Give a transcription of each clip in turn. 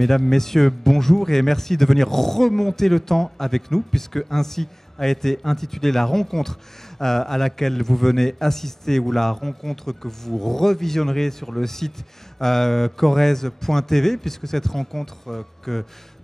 Mesdames, Messieurs, bonjour et merci de venir remonter le temps avec nous, puisque ainsi a été intitulée la rencontre euh, à laquelle vous venez assister ou la rencontre que vous revisionnerez sur le site euh, corrèze.tv, puisque cette rencontre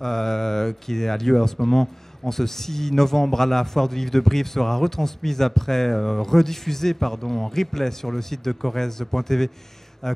euh, qui a lieu en ce moment en ce 6 novembre à la foire du livre de Brive sera retransmise après, rediffusée en replay sur le site de corrèze.tv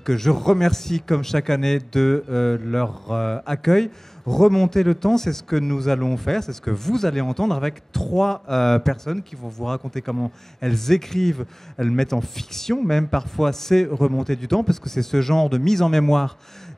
que je remercie comme chaque année de euh, leur euh, accueil. Remonter le temps, c'est ce que nous allons faire, c'est ce que vous allez entendre avec trois euh, personnes qui vont vous raconter comment elles écrivent, elles mettent en fiction même parfois ces remontées du temps, parce que c'est ce genre de mise en mémoire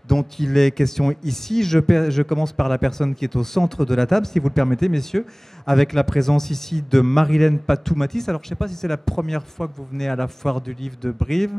dont il est question ici. Je, je commence par la personne qui est au centre de la table, si vous le permettez, messieurs, avec la présence ici de Marilène Patou-Matisse. Alors, je ne sais pas si c'est la première fois que vous venez à la foire du livre de Brive.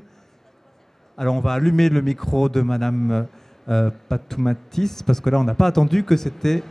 Alors, on va allumer le micro de Madame euh, Patou-Matisse, parce que là, on n'a pas attendu que c'était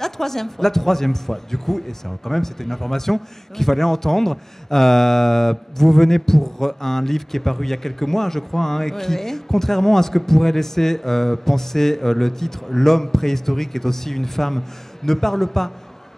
La troisième fois. la troisième fois. Du coup, et ça, quand même, c'était une information qu'il fallait entendre. Euh, vous venez pour un livre qui est paru il y a quelques mois, je crois, hein, et Oui, qui, oui. contrairement à ce que pourrait laisser euh, penser le titre, L'homme préhistorique est aussi une femme, ne parle pas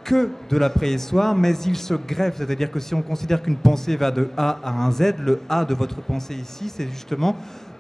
que de la préhistoire, mais il se greffe. C'est-à-dire que si on considère qu'une pensée va de A à un Z, le A de votre pensée ici, c'est justement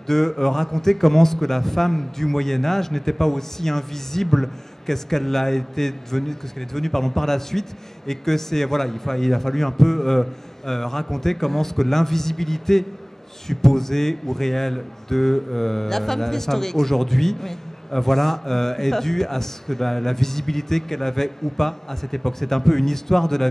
de euh, raconter comment ce que la femme du Moyen Âge n'était pas aussi invisible qu'est-ce qu'elle a été devenue, que ce qu'elle est devenue pardon, par la suite, et que c'est voilà, il, fa- il a fallu un peu euh, euh, raconter comment ce que l'invisibilité supposée ou réelle de euh, La femme préhistorique. aujourd'hui, Oui. Euh, voilà, euh, est due à ce que la, la visibilité qu'elle avait ou pas à cette époque. C'est un peu une histoire de la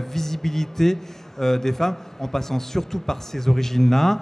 visibilité euh, des femmes, en passant surtout par ces origines-là,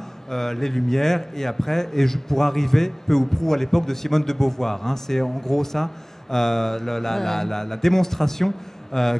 les Lumières, et après, et pour arriver peu ou prou à l'époque de Simone de Beauvoir. hein. C'est en gros ça, la, démonstration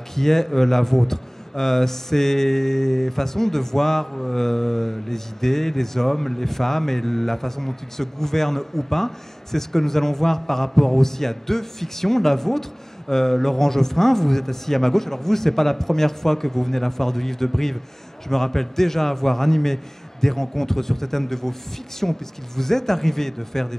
qui est la vôtre. Euh, ces façons de voir euh, les idées, les hommes, les femmes et la façon dont ils se gouvernent ou pas, c'est ce que nous allons voir par rapport aussi à deux fictions, la vôtre. euh, Laurent Geoffrin, vous êtes assis à ma gauche. Alors vous, c'est pas la première fois que vous venez à la foire du livre de Brive. Je me rappelle déjà avoir animé des rencontres sur certaines de vos fictions, puisqu'il vous est arrivé de faire des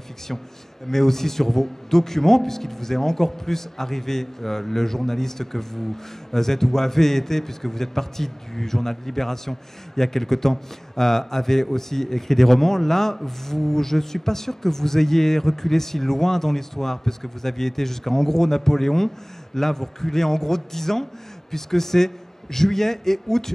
fictions, mais aussi sur vos documents, puisqu'il vous est encore plus arrivé, euh, le journaliste que vous euh, êtes ou avez été, puisque vous êtes parti du journal Libération il y a quelque temps, euh, avez aussi écrit des romans. Là, vous, je ne suis pas sûr que vous ayez reculé si loin dans l'histoire, puisque vous aviez été jusqu'à en gros Napoléon. Là, vous reculez en gros de 10 ans, puisque c'est juillet et août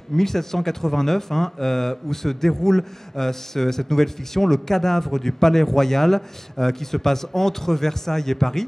1789, hein, euh, où se déroule euh, ce- cette nouvelle fiction, Le cadavre du palais royal, euh, qui se passe entre Versailles et Paris,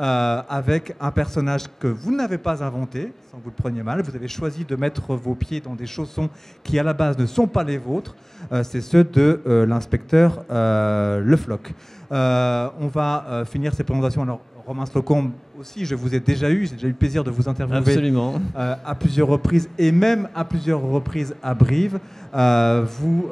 avec un personnage que vous n'avez pas inventé, sans que vous le preniez mal. Vous avez choisi de mettre vos pieds dans des chaussons qui, à la base, ne sont pas les vôtres. C'est ceux de l'inspecteur Le Floch. Euh, on va finir ces présentations. Romain Slocombe aussi, je vous ai déjà eu, j'ai déjà eu le plaisir de vous interviewer Absolument. euh, à plusieurs reprises et même à plusieurs reprises à Brive. Euh, vous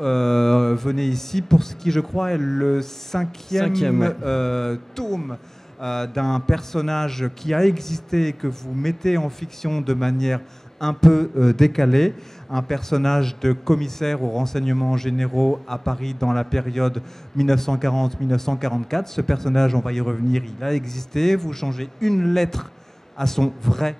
euh, venez ici pour ce qui, je crois, est le cinquième, Cinquième, ouais. tome d'un personnage qui a existé et que vous mettez en fiction de manière un peu euh, décalée. Un personnage de commissaire aux renseignements généraux à Paris dans la période 1940-1944. Ce personnage, on va y revenir, il a existé. Vous changez une lettre à son vrai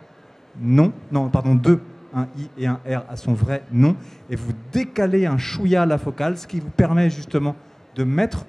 nom, non, pardon, deux, un I et un R à son vrai nom, et vous décalez un chouïa à la focale, ce qui vous permet justement de mettre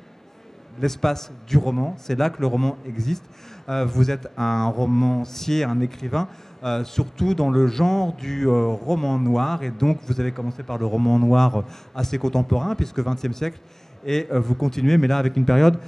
l'espace du roman. C'est là que le roman existe. Euh, vous êtes un romancier, un écrivain, euh, surtout dans le genre du euh, roman noir, et donc vous avez commencé par le roman noir assez contemporain, puisque 20e siècle, et vous continuez, mais là avec une période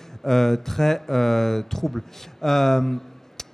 très trouble.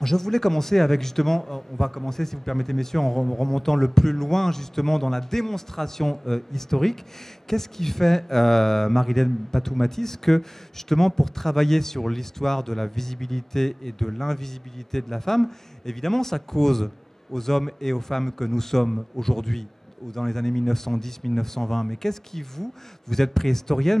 Je voulais commencer avec justement, euh, on va commencer si vous permettez messieurs en rem- remontant le plus loin justement dans la démonstration euh, historique. Qu'est-ce qui fait, euh, Marilène Patou-Matisse, que justement pour travailler sur l'histoire de la visibilité et de l'invisibilité de la femme, évidemment ça cause aux hommes et aux femmes que nous sommes aujourd'hui ou dans les années 1910-1920. Mais qu'est-ce qui vous, vous êtes préhistorienne,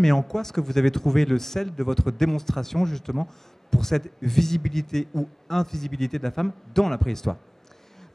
mais en quoi est-ce que vous avez trouvé le sel de votre démonstration justement pour cette visibilité ou invisibilité de la femme dans la préhistoire.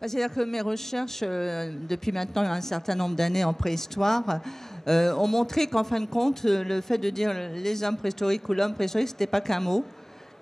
Bah, C'est-à-dire que mes recherches, euh, depuis maintenant un certain nombre d'années en préhistoire, euh, ont montré qu'en fin de compte, euh, le fait de dire les hommes préhistoriques ou l'homme préhistorique, ce n'était pas qu'un mot,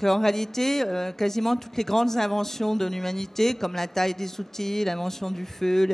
qu'en réalité, euh, quasiment toutes les grandes inventions de l'humanité, comme la taille des outils, l'invention du feu,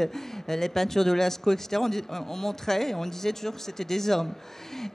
les peintures de Lascaux, etc., on, montrait, on disait toujours que c'était des hommes.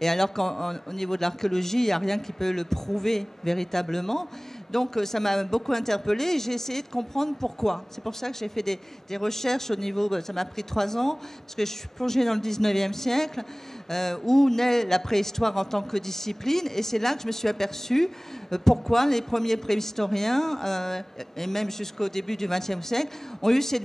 Et alors qu'au niveau de l'archéologie, il n'y a rien qui peut le prouver véritablement. Donc euh, ça m'a beaucoup interpellée et j'ai essayé de comprendre pourquoi. C'est pour ça que j'ai fait des, recherches au niveau, ça m'a pris trois ans, parce que je suis plongée dans le 19e siècle, euh, où naît la préhistoire en tant que discipline, et c'est là que je me suis aperçue euh, pourquoi les premiers préhistoriens, euh, et même jusqu'au début du XXe siècle, ont eu cette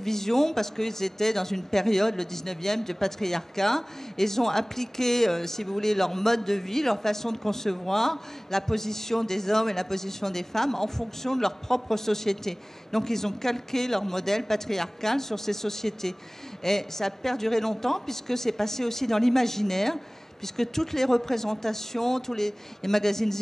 vision parce qu'ils étaient dans une période, le 19e, de patriarcat. Ils ont appliqué, euh, si vous voulez, leur mode de vie, leur façon de concevoir la position des hommes et la position des femmes en fonction de leur propre société. Donc ils ont calqué leur modèle patriarcal sur ces sociétés. Et ça a perduré longtemps puisque c'est passé aussi dans l'imaginaire puisque toutes les représentations, tous les, magazines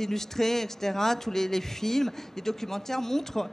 illustrés, etc., tous les, films, les documentaires montrent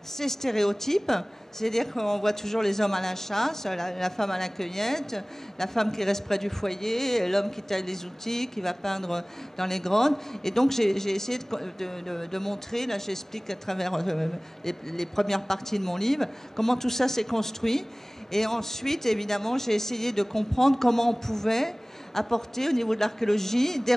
ces stéréotypes, c'est-à-dire qu'on voit toujours les hommes à la chasse, la, femme à la cueillette, la femme qui reste près du foyer, l'homme qui taille les outils, qui va peindre dans les grottes. Et donc j'ai essayé de, montrer, là j'explique à travers euh, les, premières parties de mon livre, comment tout ça s'est construit. Et ensuite, évidemment, j'ai essayé de comprendre comment on pouvait apporter au niveau de l'archéologie des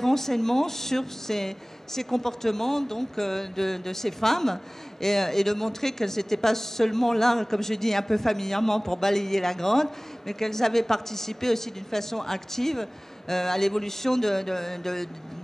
renseignements sur ces, comportements donc, euh, de, ces femmes euh, et, de montrer qu'elles n'étaient pas seulement là, comme je dis un peu familièrement, pour balayer la grotte, mais qu'elles avaient participé aussi d'une façon active euh, à l'évolution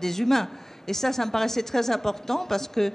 des humains. Et ça, ça me paraissait très important parce que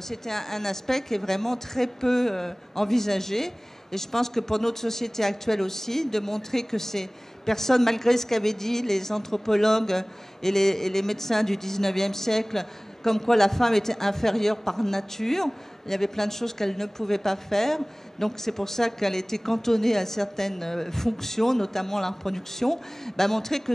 c'était un, aspect qui est vraiment très peu envisagé. Et je pense que pour notre société actuelle aussi, de montrer que c'est Personne, malgré ce qu'avaient dit les anthropologues et les, médecins du 19e siècle, comme quoi la femme était inférieure par nature. Il y avait plein de choses qu'elle ne pouvait pas faire. Donc c'est pour ça qu'elle était cantonnée à certaines euh, fonctions, notamment la reproduction. Bah, montrer que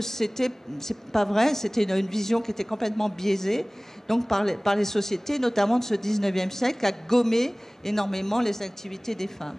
c'était c'est pas vrai, c'était une, vision qui était complètement biaisée donc par les, par les sociétés, notamment de ce 19e siècle, a gommé énormément les activités des femmes.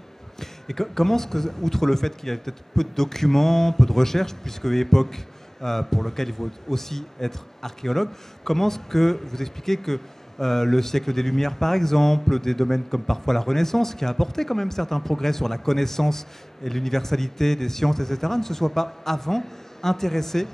Et comment, que, outre le fait qu'il y a peut-être peu de documents, peu de recherches, puisque époque euh, pour laquelle il faut aussi être archéologue, comment est-ce que vous expliquez que euh, le siècle des Lumières, par exemple, des domaines comme parfois la Renaissance, qui a apporté quand même certains progrès sur la connaissance et l'universalité des sciences, etc., ne se soit pas avant intéressé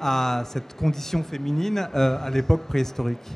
à cette condition féminine euh, à l'époque préhistorique?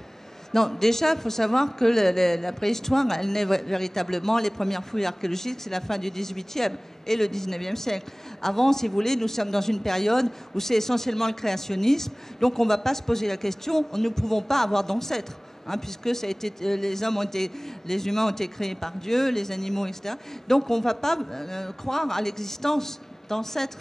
Non, déjà, il faut savoir que la préhistoire, elle naît véritablement, les premières fouilles archéologiques, c'est la fin du 18e et le 19e siècle. Avant, si vous voulez, nous sommes dans une période où c'est essentiellement le créationnisme, donc on ne va pas se poser la question, nous ne pouvons pas avoir d'ancêtres. Hein, puisque ça a été, euh, les hommes ont été, les humains ont été créés par Dieu, les animaux, etc. Donc on ne va pas euh, croire à l'existence d'ancêtres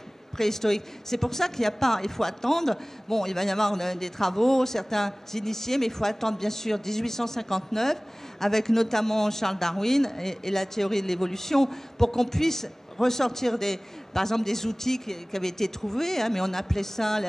préhistorique. C'est pour ça qu'il n'y a pas, il faut attendre. Bon, il va y avoir des travaux, certains initiés, mais il faut attendre bien sûr 1859, avec notamment Charles Darwin et, la théorie de l'évolution, pour qu'on puisse ressortir des, par exemple des outils qui, avaient été trouvés, hein, mais on appelait ça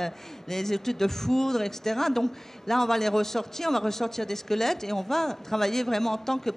les études de foudre, etc. Donc là, on va les ressortir, on va ressortir des squelettes et on va travailler vraiment en tant que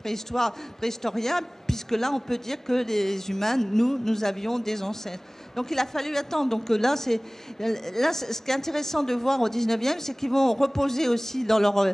préhistoire, préhistorien, puisque là, on peut dire que les humains, nous, nous avions des ancêtres. Donc il a fallu attendre. Donc euh, là, c'est ce qui est intéressant de voir au 19e, c'est qu'ils vont reposer aussi dans leur euh,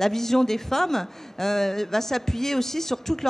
la vision des femmes euh, va s'appuyer aussi sur toutes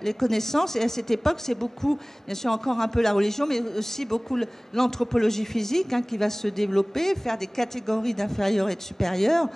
les connaissances. Et à cette époque, c'est beaucoup, bien sûr, encore un peu la religion, mais aussi beaucoup l'anthropologie physique hein, qui va se développer, faire des catégories d'inférieurs et de supérieurs.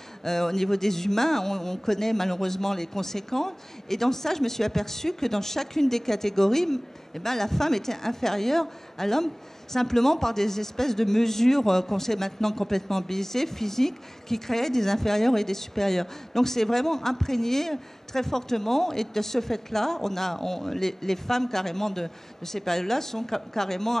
Au niveau des humains, on, on, connaît malheureusement les conséquences. Et dans ça, je me suis aperçue que dans chacune des catégories, eh ben, la femme était inférieure à l'homme simplement par des espèces de mesures euh, qu'on sait maintenant complètement biaisées, physiques, qui créaient des inférieurs et des supérieurs. Donc c'est vraiment imprégné très fortement et de ce fait-là, on a, les, femmes carrément de, ces périodes-là sont carrément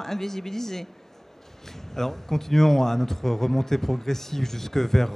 invisibilisées. Alors continuons à notre remontée progressive jusque vers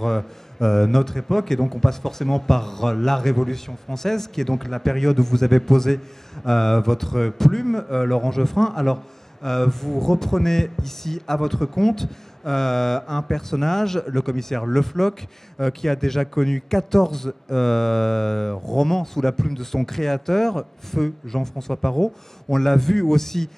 euh, euh, notre époque et donc on passe forcément par la Révolution française qui est donc la période où vous avez posé votre plume, Laurent Geoffrin. Alors euh, vous reprenez ici à votre compte euh, un personnage, le commissaire Le Floch, euh, qui a déjà connu 14 romans sous la plume de son créateur, Feu Jean-François Parot. On l'a vu aussi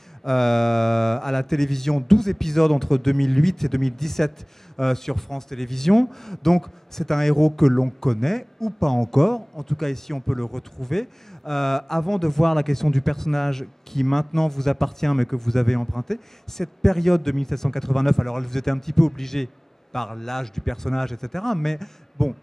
Euh, à la télévision, 12 épisodes entre 2008 et 2017 euh, sur France Télévisions. Donc c'est un héros que l'on connaît ou pas encore. En tout cas ici on peut le retrouver. Euh, avant de voir la question du personnage qui maintenant vous appartient mais que vous avez emprunté, cette période de 1789, alors vous était un petit peu obligée par l'âge du personnage, etc. Mais bon,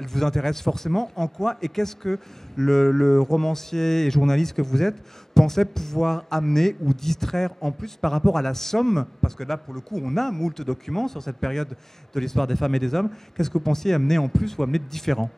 elle vous intéresse forcément. En quoi et qu'est-ce que le, romancier et journaliste que vous êtes pensait pouvoir amener ou distraire en plus par rapport à la somme? Parce que là, pour le coup, on a moult documents sur cette période de l'histoire des femmes et des hommes. Qu'est-ce que vous pensiez amener en plus ou amener de différent?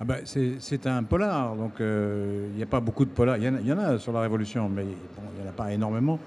Ah ben, c'est un polar, donc euh, il n'y a pas beaucoup de polars. Il y, en a sur la Révolution, mais il n'y en a pas énormément.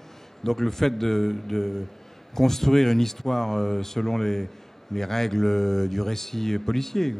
Donc le fait de, construire une histoire euh, selon les, les règles du récit policier.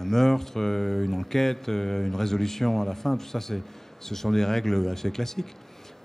un meurtre, une enquête, une résolution à la fin, tout ça, ce sont des règles assez classiques.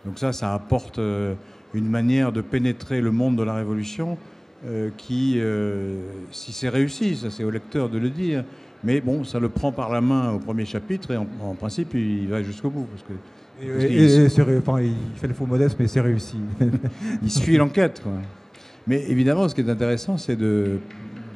Donc ça, ça apporte euh, une manière de pénétrer le monde de la Révolution euh, qui, euh, si c'est réussi, ça c'est au lecteur de le dire, mais bon, ça le prend par la main au premier chapitre et en, principe, il va jusqu'au bout. Parce que, il fait le faux modeste, mais c'est réussi. il suit l'enquête. Mais évidemment, ce qui est intéressant, c'est de,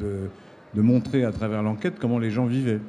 de, montrer à travers l'enquête comment les gens vivaient.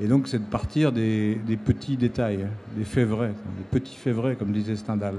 Et donc, c'est de partir des, petits détails, des faits vrais, des petits faits vrais, comme disait Stendhal.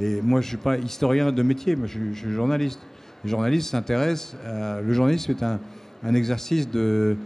Et moi, je ne suis pas historien de métier, moi, je, suis journaliste. Les journalistes s'intéressent Le journalisme est un, un exercice de.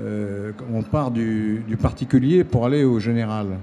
Euh, on part du, particulier pour aller au général.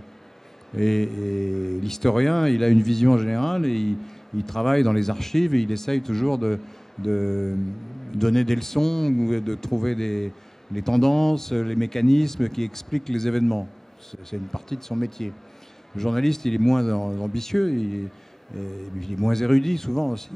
Et, et l'historien, il a une vision générale et il il travaille dans les archives et il essaye toujours de, donner des leçons, de trouver les tendances, les mécanismes qui expliquent les événements. C'est une partie de son métier. Le journaliste, il est moins ambitieux, il est, moins érudit souvent aussi.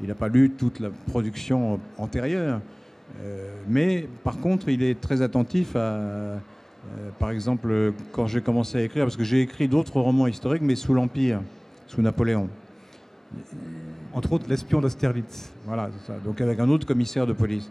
Il n'a pas lu toute la production antérieure. Euh, mais par contre, il est très attentif à, euh, par exemple, quand j'ai commencé à écrire, parce que j'ai écrit d'autres romans historiques, mais sous l'Empire, sous Napoléon. Entre autres, l'espion d'Austerlitz. Voilà, ça. Donc avec un autre commissaire de police.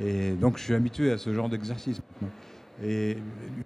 Et donc je suis habitué à ce genre d'exercice Et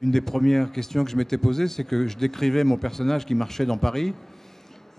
une des premières questions que je m'étais posée, c'est que je décrivais mon personnage qui marchait dans Paris.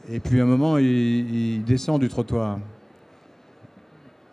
Et puis à un moment, il, descend du trottoir.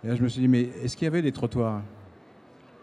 Et là, je me suis dit, mais est-ce qu'il y avait des trottoirs?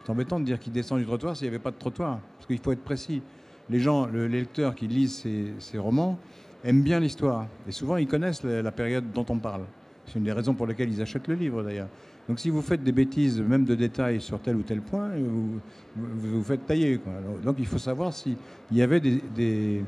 C'est embêtant de dire qu'il descend du trottoir s'il n'y avait pas de trottoir. Parce qu'il faut être précis. Les gens, le, les lecteurs qui lisent ces romans, aiment bien l'histoire. Et souvent, ils connaissent la, période dont on parle. C'est une des raisons pour lesquelles ils achètent le livre, d'ailleurs. Donc si vous faites des bêtises, même de détails, sur tel ou tel point, vous vous, faites tailler. Donc il faut savoir s'il y avait des, des,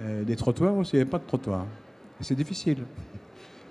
euh, trottoirs ou s'il n'y avait pas de trottoirs. Et c'est difficile.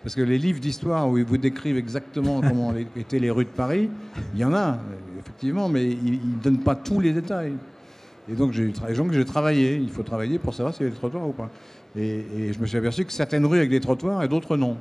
Parce que les livres d'histoire où ils vous décrivent exactement comment étaient les rues de Paris, il y en a, effectivement, mais ils ne donnent pas tous les détails. Et donc j'ai travaillé. Il faut travailler pour savoir s'il y a des trottoirs ou pas. Et, je me suis aperçu que certaines rues avec des trottoirs et d'autres non.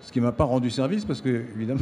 Ce qui ne m'a pas rendu service parce que, évidemment,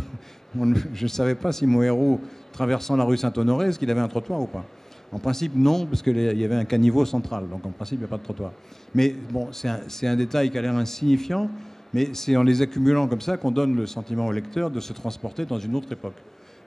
je ne savais pas si mon héros, traversant la rue Saint-Honoré, est-ce qu'il avait un trottoir ou pas. En principe, non, parce qu'il y avait un caniveau central. Donc, en principe, il n'y a pas de trottoir. Mais bon, c'est un, détail qui a l'air insignifiant, mais c'est en les accumulant comme ça qu'on donne le sentiment au lecteur de se transporter dans une autre époque.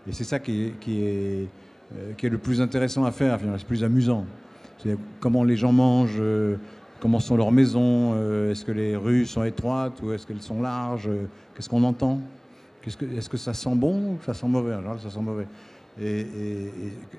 Et c'est ça qui est, euh, le plus intéressant à faire, c'est le plus amusant. C'est comment les gens mangent. Comment sont leurs maisons, euh, est-ce que les rues sont étroites ou est-ce qu'elles sont larges, euh, qu'est-ce qu'on entend, est-ce que, ça sent bon ou ça sent mauvais? En général, ça sent mauvais. Et,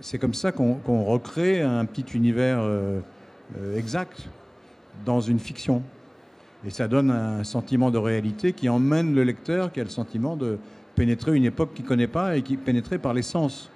c'est comme ça qu'on recrée un petit univers euh, exact dans une fiction. Et ça donne un sentiment de réalité qui emmène le lecteur, qui a le sentiment de pénétrer une époque qu'il ne connaît pas et qui est pénétrée par les sens,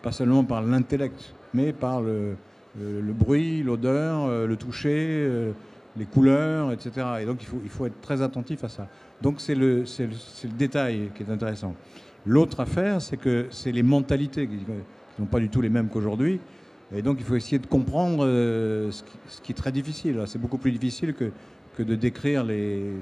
pas seulement par l'intellect, mais par le, le, bruit, l'odeur, euh, le toucher, euh, les couleurs, etc. Et donc il faut, il faut être très attentif à ça. Donc c'est le, le, détail qui est intéressant. L'autre affaire, c'est que c'est les mentalités qui ne sont pas du tout les mêmes qu'aujourd'hui. Et donc il faut essayer de comprendre ce, qui, est très difficile. C'est beaucoup plus difficile que, que de décrire les,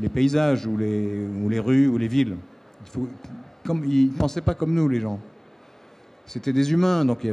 les paysages ou les, ou les, rues ou les villes. Ils ne pensaient pas comme nous, les gens. C'était des humains, donc il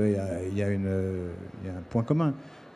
y, a, un point commun.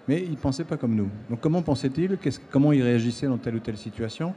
Mais ils ne pensaient pas comme nous. Donc comment pensaient-ils? Comment ils réagissaient dans telle ou telle situation?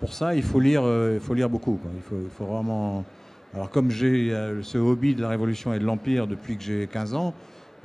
Pour ça, il faut lire, euh, il faut lire beaucoup. Il, faut, vraiment... Alors comme j'ai ce hobby de la Révolution et de l'Empire depuis que j'ai 15 ans,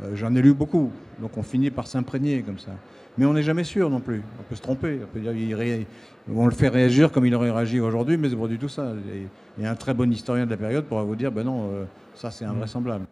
Euh, j'en ai lu beaucoup, donc on finit par s'imprégner comme ça. Mais on n'est jamais sûr non plus. On peut se tromper. On, peut dire, il on le fait réagir comme il aurait réagi aujourd'hui, mais c'est pas du tout ça. Il y a un très bon historien de la période pourra vous dire, ben non, euh, ça c'est invraisemblable.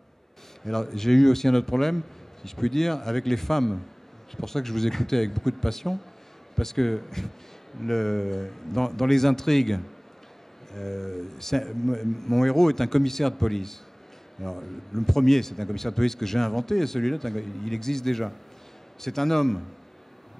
J'ai eu aussi un autre problème, si je puis dire, avec les femmes. C'est pour ça que je vous écoutais avec beaucoup de passion, parce que dans, les intrigues, euh, mon héros est un commissaire de police. le premier, c'est un commissaire de police que j'ai inventé, et celui-là, il existe déjà. C'est un homme.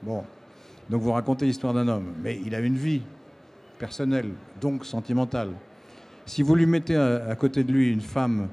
Bon, donc vous racontez l'histoire d'un homme, mais il a une vie personnelle, donc sentimentale. Si vous lui mettez à, côté de lui une femme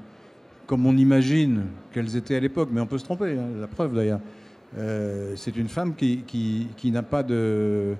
comme on imagine qu'elles étaient à l'époque, mais on peut se tromper, hein, la preuve d'ailleurs, euh, c'est une femme qui, qui, n'a pas de,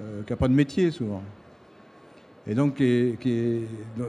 euh, pas de métier souvent. Et donc, qui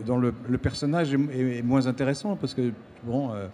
dont le, personnage est, moins intéressant parce que, bon, euh,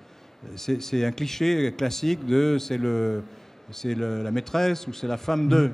c'est un cliché classique de c'est le, c'est la maîtresse ou c'est la femme d'eux.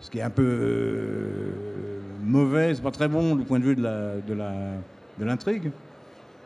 Ce qui est un peu mauvais, c'est pas très bon du point de vue de l'intrigue, de la,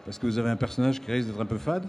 parce que vous avez un personnage qui risque d'être un peu fade.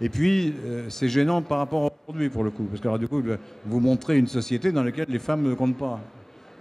Et puis, euh, c'est gênant par rapport à aujourd'hui, pour le coup, parce que alors, du coup, vous montrez une société dans laquelle les femmes ne comptent pas.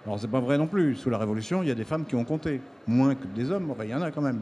Alors, c'est pas vrai non plus. Sous la Révolution, il y a des femmes qui ont compté, moins que des hommes, enfin, il y en a quand même.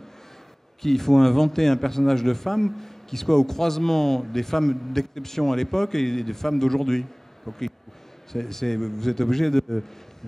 Il faut inventer un personnage de femme qui soit au croisement des femmes d'exception à l'époque et des femmes d'aujourd'hui. Vous êtes obligé de,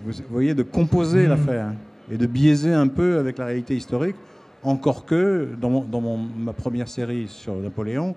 vous voyez, de composer mmh. l'affaire et de biaiser un peu avec la réalité historique. Encore que dans, dans ma première série sur Napoléon,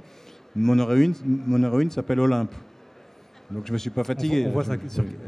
mon héroïne, mon héroïne s'appelle Olympe. Donc je me suis pas fatigué. On voit,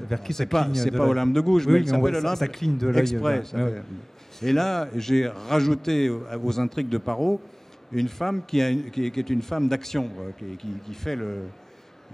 vers qui ça cligne. C'est pas, Olympe de gauche, mais s'appelle Olympe. Ça, cligne de l'œil. Exprès. Et là, j'ai rajouté aux intrigues de Parot une femme qui, est une femme d'action, qui, fait le,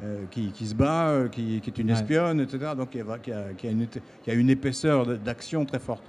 euh, qui, se bat, euh, qui, est une espionne, etc. Donc qui a, une, qui a une épaisseur d'action très forte.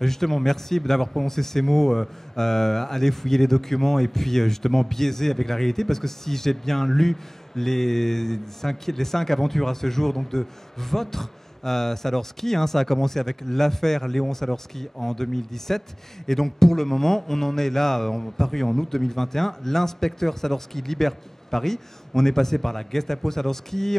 Justement, merci d'avoir prononcé ces mots, euh, aller fouiller les documents et puis justement biaiser avec la réalité, parce que si j'ai bien lu les cinq, les cinq aventures à ce jour donc de votre euh, Salorski. Hein, ça a commencé avec l'affaire Léon Salorski en 2017. Et donc pour le moment, on en est là, euh, paru en août 2021. L'inspecteur Salorski libère Paris. On est passé par la Gestapo Salorski,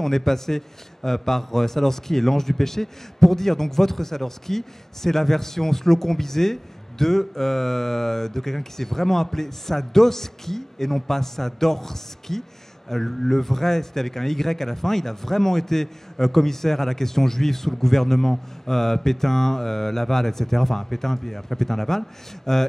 on est passé euh, par Salorski et l'Ange du Péché. Pour dire, donc votre Salorski, c'est la version slocombisée de, de quelqu'un qui s'est vraiment appelé Sadowski et non pas Sadorski. Euh, le vrai, c'était avec un Y à la fin. Il a vraiment été euh, commissaire à la question juive sous le gouvernement euh, Pétain-Laval, etc. Enfin, Pétain, puis après Pétain-Laval.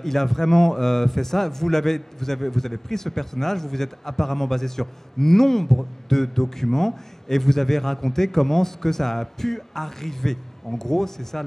il a vraiment fait ça. Vous, vous, avez, vous avez pris ce personnage, vous vous êtes apparemment basé sur nombre de documents et vous avez raconté comment ce que ça a pu arriver. En gros, c'est ça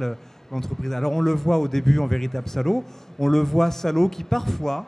l'entreprise. Alors, on le voit au début en véritable salaud. On le voit salaud qui parfois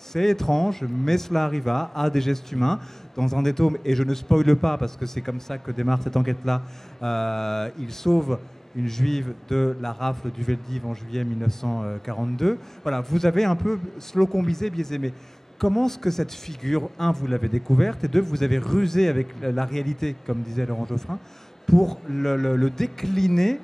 c'est étrange, mais cela arriva, à des gestes humains. Dans un des tomes, et je ne spoile pas parce que c'est comme ça que démarre cette enquête-là, euh, il sauve une juive de la rafle du Veldiv en juillet 1942. Voilà, vous avez un peu slocombisé, biaisé, mais comment est-ce que cette figure, un, vous l'avez découverte, et deux, vous avez rusé avec la réalité, comme disait Laurent Geoffrin, pour le décliner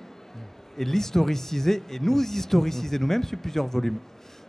et l'historiciser, et nous historiciser nous-mêmes sur plusieurs volumes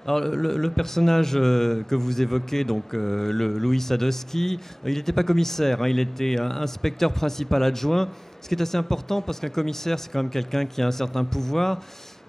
alors, le, personnage euh, que vous évoquez, donc euh, le Louis Sadowski, euh, il n'était pas commissaire, hein, il était inspecteur principal adjoint, ce qui est assez important parce qu'un commissaire, c'est quand même quelqu'un qui a un certain pouvoir.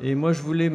Et moi, je voulais,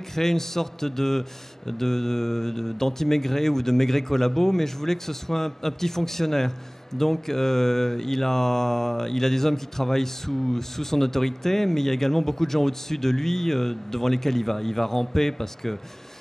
créer une sorte de, d'anti-maigret ou de maigret collabo, mais je voulais que ce soit un petit fonctionnaire. Donc euh, il, a, des hommes qui travaillent sous, son autorité, mais il y a également beaucoup de gens au-dessus de lui euh, devant lesquels il va. Il va ramper parce que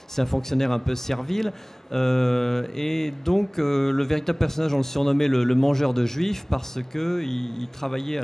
c'est un fonctionnaire un peu servile. Euh, et donc le véritable personnage, on le surnommait le, mangeur de juifs parce qu'il il travaillait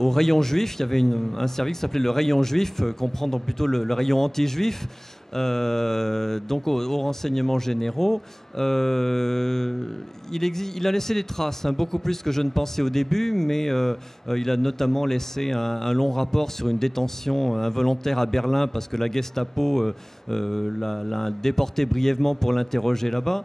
au rayon juif. Il y avait un service qui s'appelait le rayon juif, comprendre plutôt le rayon anti-juif. Euh, donc aux, renseignements généraux. Euh, il, il, a laissé des traces, hein, beaucoup plus que je ne pensais au début, mais euh, il a notamment laissé un, long rapport sur une détention involontaire à Berlin parce que la Gestapo l'a déporté brièvement pour l'interroger là-bas.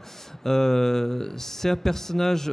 C'est un personnage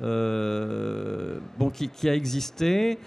bon, qui, a existé.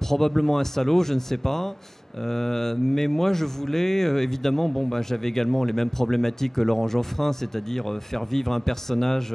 probablement un salaud, je ne sais pas. mais moi, je voulais, évidemment, bon, bah, j'avais également les mêmes problématiques que Laurent Geoffrin, c'est-à-dire faire vivre un personnage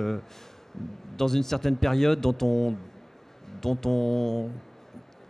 dans une certaine période dont on, dont on,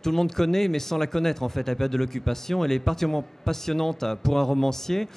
tout le monde connaît, mais sans la connaître en fait, la période de l'occupation. Elle est particulièrement passionnante pour un romancier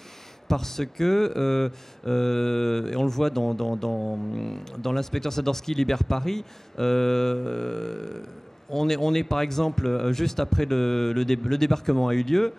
parce que, euh, euh, et on le voit dans, dans, dans, l'inspecteur Sadorski libère Paris, euh, on, est, on est par exemple juste après le, le, débarquement a eu lieu.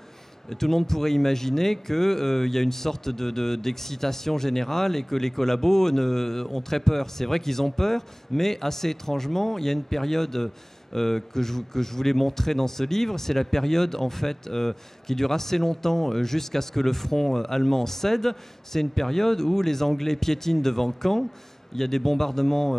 Tout le monde pourrait imaginer qu'il y a une sorte d'excitation de, générale et que les collabos ont très peur. C'est vrai qu'ils ont peur, mais assez étrangement, il y a une période euh, que, je, voulais montrer dans ce livre, c'est la période en fait euh, qui dure assez longtemps euh, jusqu'à ce que le front allemand cède. C'est une période où les Anglais piétinent devant Caen. Il y a des bombardements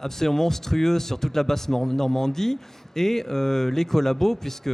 absolument monstrueux sur toute la basse Normandie et les collabos, puisque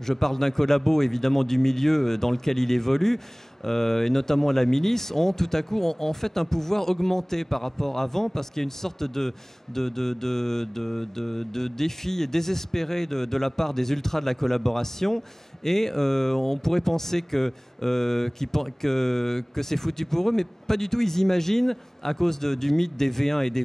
je parle d'un collabo évidemment du milieu dans lequel il évolue, et notamment la milice, ont tout à coup en fait un pouvoir augmenté par rapport à avant, parce qu'il y a une sorte de, de, de, défi désespéré de, la part des ultras de la collaboration. Et euh, on pourrait penser que, euh, que, que c'est foutu pour eux, mais pas du tout. Ils imaginent, à cause du mythe des V1 et des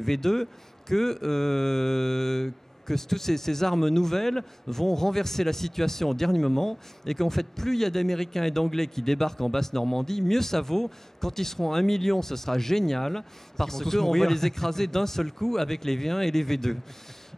V2, que, que toutes ces, armes nouvelles vont renverser la situation au dernier moment et qu'en fait, plus il y a d'Américains et d'Anglais qui débarquent en Basse-Normandie, mieux ça vaut. Quand ils seront un million, ce sera génial parce qu'on va les écraser d'un seul coup avec les V1 et les V2.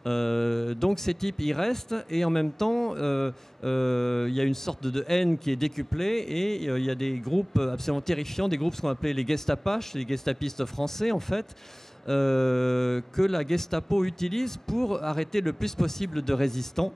Euh, donc ces types y restent et en même temps euh, euh, il y a une sorte de haine qui est décuplée et il y a des groupes absolument terrifiants, des groupes qu'on appelait les Gestapaches, les Gestapistes français en fait, que la Gestapo utilise pour arrêter le plus possible de résistants.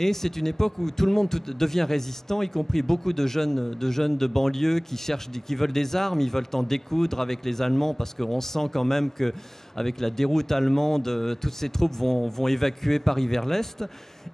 Et c'est une époque où tout le monde devient résistant, y compris beaucoup de jeunes, de jeunes de banlieue qui cherchent, qui veulent des armes, ils veulent en découdre avec les Allemands parce qu'on sent quand même qu'avec la déroute allemande, toutes ces troupes vont, évacuer Paris vers l'est.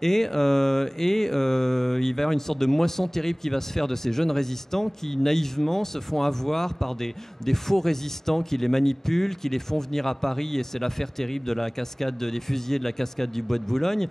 Et, euh, euh, il va y avoir une sorte de moisson terrible qui va se faire de ces jeunes résistants qui naïvement se font avoir par des, des faux résistants qui les manipulent, qui les font venir à Paris. Et c'est l'affaire terrible de la cascade des fusillés de la cascade du Bois de Boulogne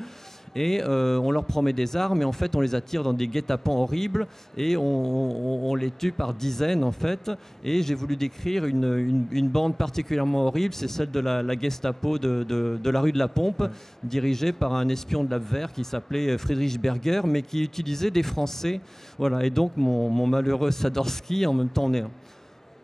et euh, on leur promet des armes et en fait on les attire dans des guet-apens horribles et on, les tue par dizaines en fait. Et j'ai voulu décrire une, bande particulièrement horrible c'est celle de la, Gestapo de, la rue de la Pompe dirigée par un espion de l'Abwehr qui s'appelait Friedrich Berger mais qui utilisait des Français. Voilà. Et donc mon, mon malheureux Sadorski en même temps on est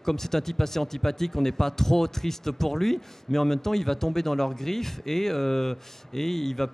comme c'est un type assez antipathique, on n'est pas trop triste pour lui, mais en même temps, il va tomber dans leurs griffes et, euh, et il va,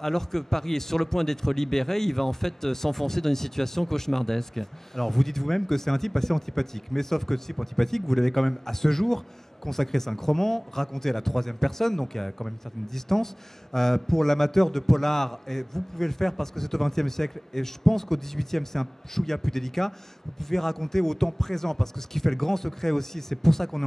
alors que Paris est sur le point d'être libéré, il va en fait euh, s'enfoncer dans une situation cauchemardesque. Alors, vous dites vous-même que c'est un type assez antipathique, mais sauf que ce type antipathique, vous l'avez quand même à ce jour consacré cinq romans, raconté à la troisième personne, donc il y a quand même une certaine distance. Euh, pour l'amateur de polar, et vous pouvez le faire parce que c'est au XXe siècle, et je pense qu'au XVIIIe c'est un chouïa plus délicat, vous pouvez raconter au temps présent, parce que ce qui fait le grand secret aussi, c'est pour ça qu'on est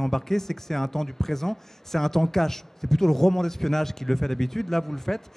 embarqué, c'est que c'est un temps du présent, c'est un temps cash. C'est plutôt le roman d'espionnage qui le fait d'habitude, là vous le faites.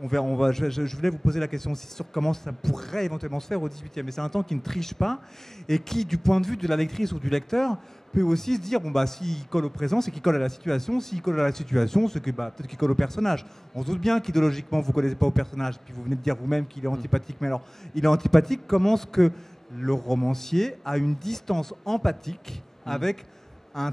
On verra, on va, je, je, voulais vous poser la question aussi sur comment ça pourrait éventuellement se faire au XVIIIe. Mais c'est un temps qui ne triche pas et qui, du point de vue de la lectrice ou du lecteur, peut aussi se dire bon bah s'il colle au présent, c'est qu'il colle à la situation. S'il colle à la situation, c'est que bah, peut-être qu'il colle au personnage. On se doute bien qu'idéologiquement vous connaissez pas au personnage. Puis vous venez de dire vous-même qu'il est antipathique. Mais alors, il est antipathique. Comment est-ce que le romancier a une distance empathique mm. avec un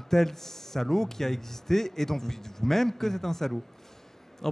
tel salaud qui a existé et dont vous dites vous-même que c'est un salaud?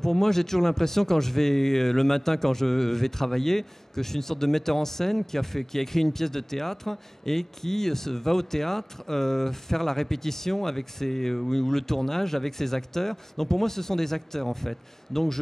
Pour moi, j'ai toujours l'impression, quand je vais euh, le matin, quand je vais travailler, que je suis une sorte de metteur en scène qui a, écrit une pièce de théâtre et qui euh, va au théâtre euh, faire la répétition avec ou, le tournage avec ses acteurs. Donc pour moi, ce sont des acteurs en fait. Donc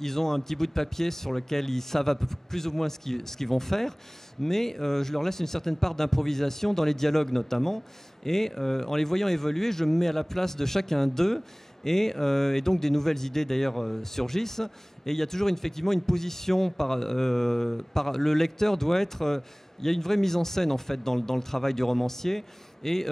ils ont un petit bout de papier sur lequel ils savent plus ou moins ce qu'ils vont faire, mais je leur laisse une certaine part d'improvisation dans les dialogues notamment. Et en les voyant évoluer, je me mets à la place de chacun d'eux euh, et, donc des nouvelles idées d'ailleurs euh, surgissent. Et il y a toujours effectivement une position par, euh, par le lecteur doit être. il y a une vraie mise en scène en fait dans, le travail du romancier. Et,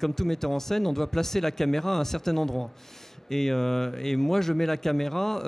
comme tout metteur en scène, on doit placer la caméra à un certain endroit. Et moi, je mets la caméra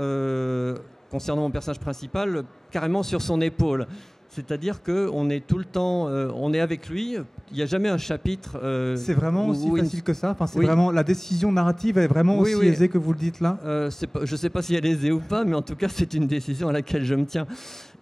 concernant mon personnage principal carrément sur son épaule. C'est-à-dire qu'on est tout le temps, euh, on est avec lui. Il n'y a jamais un chapitre. euh, c'est vraiment aussi facile que ça? Enfin, c'est vraiment la décision narrative est vraiment aussi aisée que vous le dites là? Euh, pas, je ne sais pas si elle est aisée ou pas, mais en tout cas, c'est une décision à laquelle je me tiens.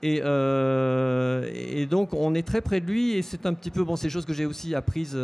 Et, et, donc, on est très près de lui, et c'est un petit peu bon. C'est chose que j'ai aussi apprise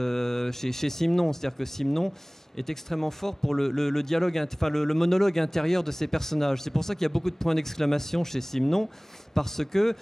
chez, chez Simon, c'est-à-dire que Simon est extrêmement fort pour le, dialogue, enfin le, monologue intérieur de ces personnages. C'est pour ça qu'il y a beaucoup de points d'exclamation chez Simon, parce que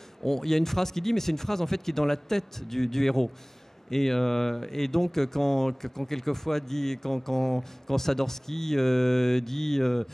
il y a une phrase qui dit, mais c'est une phrase en fait qui est dans la tête du, héros. Euh, et, donc, quand, quand, quelquefois, dit, quand, quand, Sadorski euh, dit, euh,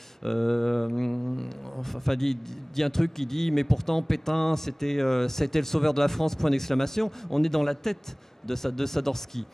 enfin, dit, dit, un truc qui dit, mais pourtant Pétain, c'était le sauveur de la France, point d'exclamation, on est dans la tête de, Sadorski.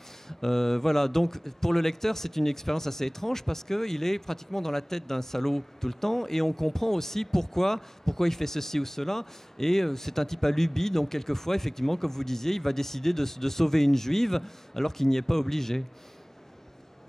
Euh, voilà, donc pour le lecteur, c'est une expérience assez étrange parce qu'il est pratiquement dans la tête d'un salaud tout le temps et on comprend aussi pourquoi, pourquoi il fait ceci ou cela. Et euh, c'est un type à lubie, donc quelquefois, effectivement, comme vous disiez, il va décider de, sauver une juive alors qu'il n'y est pas obligé.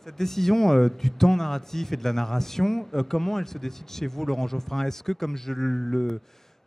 Cette décision euh, du temps narratif et de la narration, comment elle se décide chez vous, Laurent Geoffrin? Est-ce que, comme je le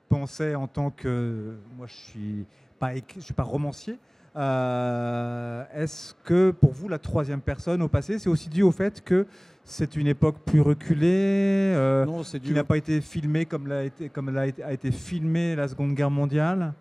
pensais en tant que... Moi, je suis, je suis pas romancier, euh, est-ce que pour vous, la troisième personne au passé, c'est aussi dû au fait que c'est une époque plus reculée, euh, qui n'a pas été filmée comme, a été, comme a été, a été filmée la Seconde Guerre mondiale?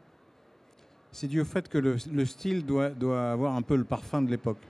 C'est dû au fait que le, style doit, doit, avoir un peu le parfum de l'époque.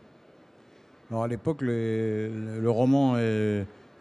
Alors à l'époque, le, roman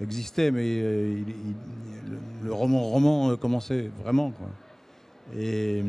existait, mais euh, le, roman roman commençait vraiment. Quoi. Et,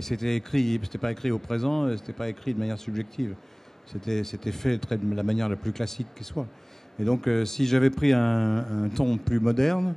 c'était écrit, c'était pas écrit au présent, c'était pas écrit de manière subjective. C'était, fait de la manière la plus classique qui soit. Et donc, euh, si j'avais pris un, ton plus moderne,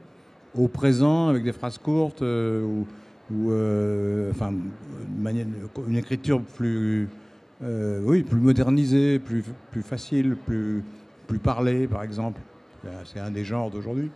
au présent, avec des phrases courtes, euh, ou, euh, enfin, une, écriture plus, oui, plus modernisée, plus, plus facile, plus, plus parlée, par exemple, c'est un des genres d'aujourd'hui.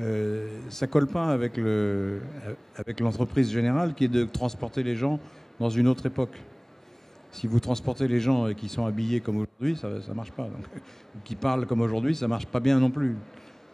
Euh, ça colle pas avec le avec l'entreprise générale qui est de transporter les gens dans une autre époque. Si vous transportez les gens qui sont habillés comme aujourd'hui, ça ne marche pas. Donc, qui parlent comme aujourd'hui, ça marche pas bien non plus.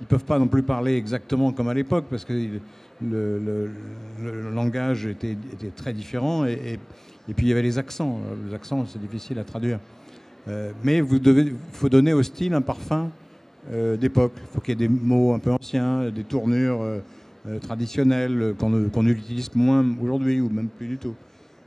Ils peuvent pas non plus parler exactement comme à l'époque parce que le, langage était, très différent et, puis il y avait les accents. Les accents, c'est difficile à traduire. Euh, mais vous devez, faut donner au style un parfum euh, d'époque. Il faut qu'il y ait des mots un peu anciens, des tournures euh, euh, traditionnelles qu'on utilise moins aujourd'hui ou même plus du tout.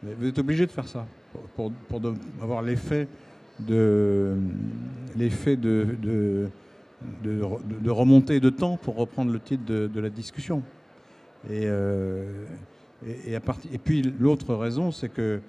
vous êtes obligé de faire ça pour, avoir l'effet de l'effet de, de, de, de temps pour reprendre le titre de, la discussion. Et, et puis l'autre raison, c'est que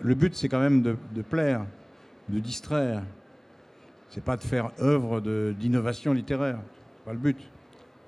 le but, c'est quand même de, plaire de distraire. C'est pas de faire œuvre d'innovation littéraire. C'est pas le but.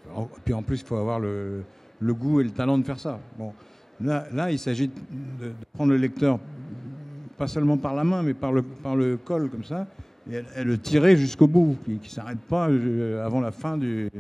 Et puis en plus, il faut avoir le, goût et le talent de faire ça. Bon, là, là il s'agit de, prendre le lecteur, pas seulement par la main, mais par le, par le col, comme ça, et, le tirer jusqu'au bout, qui ne s'arrête pas euh, avant la fin du,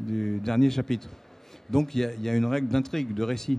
dernier chapitre. Donc il y, a, y a une règle d'intrigue, de récit.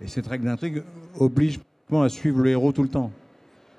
Et cette règle d'intrigue oblige à suivre le héros tout le temps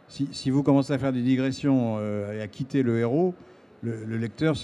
si, vous commencez à faire des digressions euh, et à quitter le héros, le, lecteur,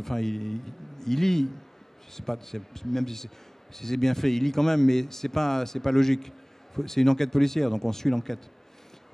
enfin, il, lit. Pas, même si c'est bien fait, il lit quand même, mais c'est pas, pas logique. C'est une enquête policière, donc on suit l'enquête.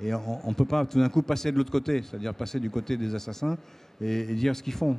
Et on ne peut pas tout d'un coup passer de l'autre côté, c'est-à-dire passer du côté des assassins et, dire ce qu'ils font.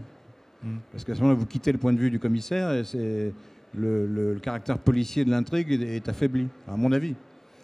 Mm. Parce qu'à ce moment-là, vous quittez le point de vue du commissaire et c'est le, caractère policier de l'intrigue est, est, affaibli, à mon avis.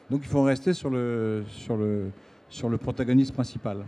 Donc il faut rester sur le, sur le, sur le protagoniste principal.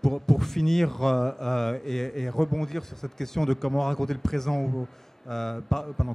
Pour, pour finir euh, euh, et, rebondir sur cette question de comment raconter le présent euh,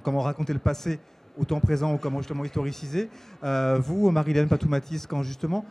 comment raconter le passé au temps présent ou comment justement historiciser, vous, Marilène Patoumatis, quand justement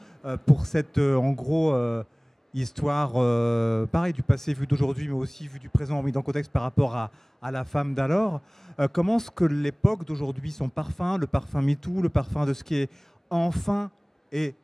pour cette en gros histoire, pareil, du passé vu d'aujourd'hui, mais aussi vu du présent, mis dans le contexte par rapport à, à la femme d'alors. comment est-ce que l'époque d'aujourd'hui, son parfum, le parfum MeToo, le parfum de ce qui est enfin et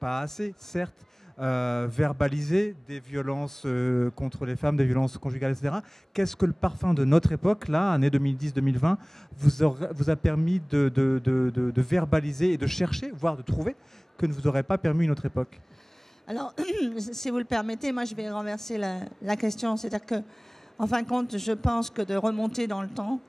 pas assez, certes, euh, verbaliser des violences euh, contre les femmes, des violences conjugales, etc. Qu'est-ce que le parfum de notre époque, là, année 2010-2020, vous, vous, a permis de, de, verbaliser et de chercher, voire de trouver, que ne vous aurait pas permis une autre époque? Alors, si vous le permettez, moi je vais renverser la, question. C'est-à-dire que, en fin de compte, je pense que de remonter dans le temps,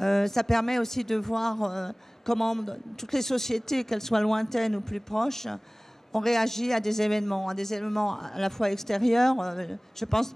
Euh, ça permet aussi de voir comment toutes les sociétés, qu'elles soient lointaines ou plus proches, ont réagi à des événements, à des événements à la fois extérieurs. euh, je pense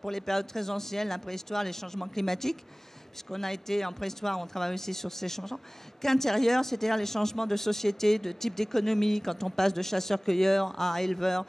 pour les périodes très anciennes, la préhistoire, les changements climatiques, puisqu'on a été en préhistoire, on travaille aussi sur ces changements, qu'intérieurs, c'est-à-dire les changements de société, de type d'économie, quand on passe de chasseurs-cueilleurs à éleveurs.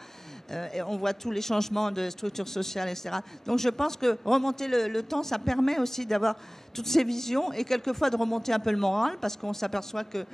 euh, et on voit tous les changements de structure sociale, etc. Donc je pense que remonter le, le temps, ça permet aussi d'avoir toutes ces visions et quelquefois de remonter un peu le moral, parce qu'on s'aperçoit que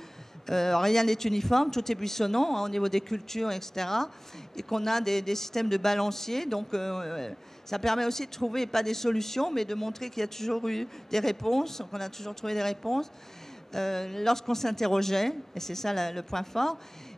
euh, rien n'est uniforme, tout est buissonnant hein, au niveau des cultures, etc. Et qu'on a des, systèmes de balanciers. Donc, euh, ça permet aussi de trouver pas des solutions, mais de montrer qu'il y a toujours eu des réponses, qu'on a toujours trouvé des réponses euh, lorsqu'on s'interrogeait. Et c'est ça le point fort.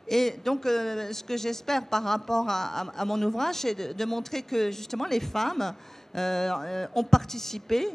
Et donc, euh, ce que j'espère par rapport à, mon ouvrage, c'est de, montrer que justement les femmes euh, euh, ont participé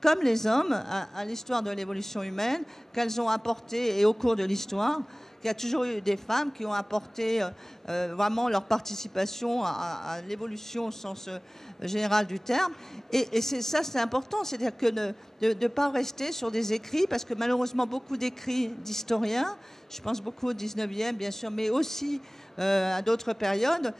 comme les hommes, à, l'histoire de l'évolution humaine, qu'elles ont apporté, et au cours de l'histoire, qu'il y a toujours eu des femmes qui ont apporté euh, euh, vraiment leur participation à, l'évolution au sens euh, général du terme. Et, ça, c'est important, c'est-à-dire que de ne pas rester sur des écrits, parce que malheureusement, beaucoup d'écrits d'historiens, je pense beaucoup au 19e, bien sûr, mais aussi à d'autres périodes,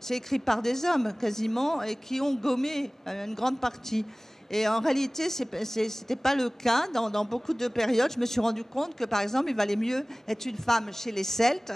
c'est écrit par des hommes quasiment, et qui ont gommé une grande partie. Et en réalité, ce n'était pas le cas. Dans, dans beaucoup de périodes, je me suis rendu compte que, par exemple, il valait mieux être une femme chez les Celtes,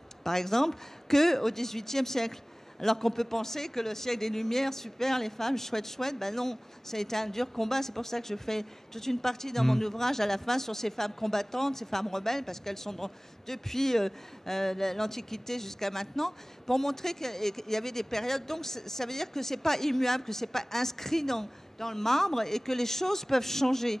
par exemple, qu'au XVIIIe siècle. Alors qu'on peut penser que le siècle des Lumières, super, les femmes, chouette, chouette, ben non, ça a été un dur combat. C'est pour ça que je fais toute une partie dans mon ouvrage à la fin sur ces femmes combattantes, ces femmes rebelles, parce qu'elles sont dans- depuis euh, euh, l'Antiquité jusqu'à maintenant, pour montrer qu'il y avait des périodes. Donc ça veut dire que c'est pas immuable, que c'est pas inscrit dans, dans le marbre et que les choses peuvent changer.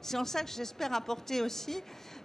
C'est en ça que j'espère apporter aussi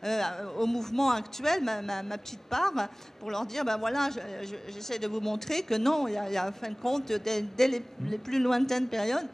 euh, au mouvement actuel ma, petite part pour leur dire ben voilà, je- je- j'essaie de vous montrer que non, il y a, y fin de compte, dès, les, plus lointaines périodes,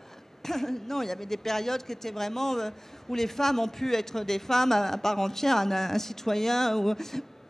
non, il y avait des périodes qui étaient vraiment euh, où les femmes ont pu être des femmes à, à part entière, un, un citoyen ou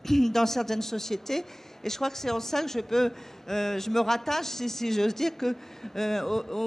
dans certaines sociétés. Et je crois que c'est en ça que je peux, euh, je me rattache, si, si j'ose dire, que, euh,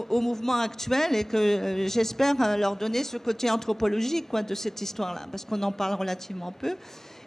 au, mouvement actuel et que euh, j'espère leur donner ce côté anthropologique quoi, de cette histoire-là, parce qu'on en parle relativement peu.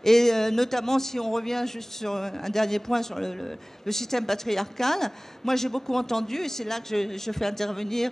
Et notamment, si on revient juste sur un dernier point sur le, le- le système patriarcal, moi j'ai beaucoup entendu, et c'est là que je, je fais intervenir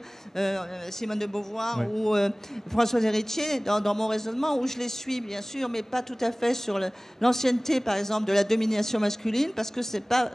Simone de Beauvoir Ouais. ou Françoise Héritier dans, dans mon raisonnement, où je les suis bien sûr, mais pas tout à fait sur l'ancienneté, par exemple, de la domination masculine, parce que c'est pas.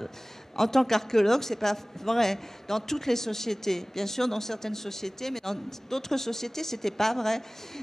En tant qu'archéologue, c'est pas vrai dans toutes les sociétés. Bien sûr, dans certaines sociétés, mais dans d'autres sociétés, c'était pas vrai.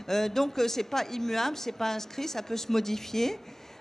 Euh, donc, euh, c'est pas immuable, c'est pas inscrit, ça peut se modifier.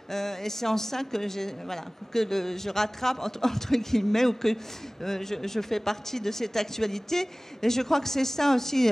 Euh, et c'est en ça que, je rattrape, entre, guillemets, ou que je, fais partie de cette actualité. Et je crois que c'est ça aussi,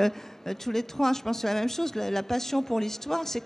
tous les trois, je pense que c'est la même chose, la, passion pour l'histoire, c'est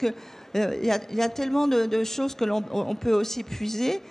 euh, il y, a, tellement de, choses que l'on on peut aussi puiser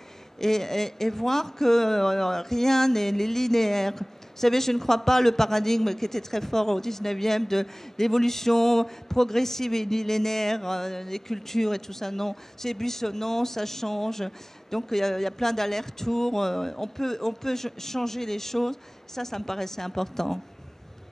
et, voir que euh, rien n'est linéaire. Vous savez, je ne crois pas le paradigme qui était très fort au 19e de l'évolution progressive et millénaire euh, des cultures et tout ça. Non, c'est buissonnant, ça change. Donc il y a, plein d'allers-retours. euh, on peut, on peut ch- changer les choses. Ça, ça me paraissait important.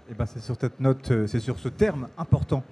Et ben c'est sur cette note, c'est sur ce terme important.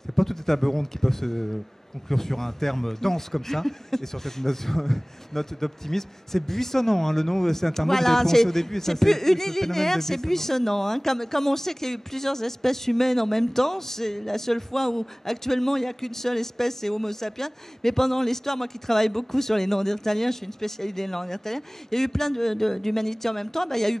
C'est pas toutes les tables rondes qui peuvent se conclure sur un terme dense comme ça, et sur cette note, note d'optimisme. C'est buissonnant, hein, le nom, euh, c'est un que Voilà, c'est au début. c'est plus unilinéaire, c'est buissonnant. hein. Comme, comme on sait qu'il y a eu plusieurs espèces humaines en même temps, c'est la seule fois où actuellement il n'y a qu'une seule espèce, c'est Homo sapiens. Mais pendant l'histoire, moi qui travaille beaucoup sur les Néandertaliens, je suis une spécialité des Néandertaliens, il y a eu plein d'humanités en même temps, ben, il y a eu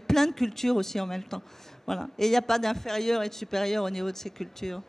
plein de cultures aussi en même temps. Voilà. Et il n'y a pas d'inférieur et de supérieur au niveau de ces cultures.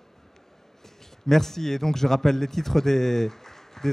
Merci. Et donc, je rappelle les titres des,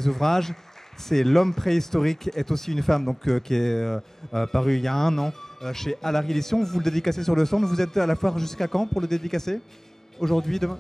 ouvrages. C'est L'homme préhistorique est aussi une femme, donc, euh, qui est euh, euh, paru il y a un an chez Alary Édition. Vous le dédicacez sur le stand. Vous êtes à la foire jusqu'à quand pour le dédicacer? Aujourd'hui, demain?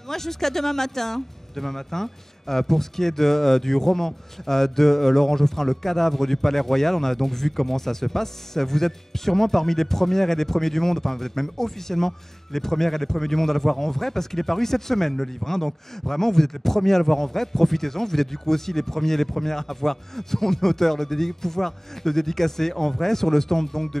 Moi, jusqu'à demain matin. Demain matin. Euh, pour ce qui est de, euh, du roman euh, de Laurent Geoffrin, Le cadavre du Palais Royal, on a donc vu comment ça se passe. Vous êtes sûrement parmi les premières et les premiers du monde, enfin vous êtes même officiellement les premières et les premiers du monde à le voir en vrai, parce qu'il est paru cette semaine le livre. hein. donc vraiment, vous êtes les premiers à le voir en vrai, profitez-en. Vous êtes du coup aussi les premiers et les premières à voir son auteur, le pouvoir le dédicacer en vrai sur le stand donc de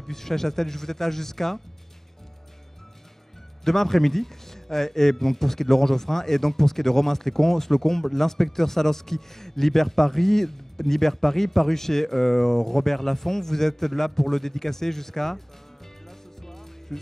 Buchet-Chastel. Vous êtes là jusqu'à demain après-midi. Euh, et donc pour ce qui est de Laurent Geoffrin, et donc pour ce qui est de Romain Slocombe, l'inspecteur Salowski libère Paris, libère Paris, paru chez euh, Robert Laffont. Vous êtes là pour le dédicacer jusqu'à Jus-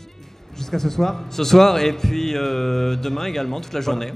jusqu'à ce soir? Ce soir et puis euh, demain également, toute la journée.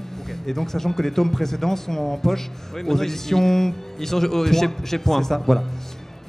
Et donc sachant que les tomes précédents sont en poche Oui, aux éditions Ils sont au- chez, chez Point. C'est ça, voilà.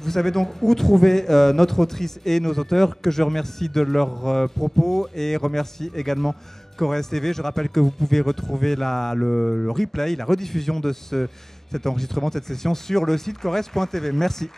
Vous savez donc où trouver euh, notre autrice et nos auteurs, que je remercie de leurs euh, propos et remercie également Corrèze TV. Je rappelle que vous pouvez retrouver la- le, replay, la rediffusion de ce, cet enregistrement, de cette session sur le site corrèze.tv. Merci.